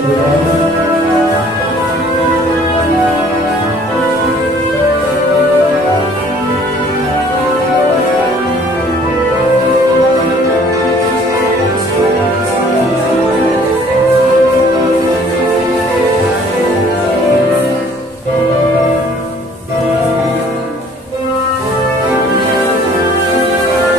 Lord.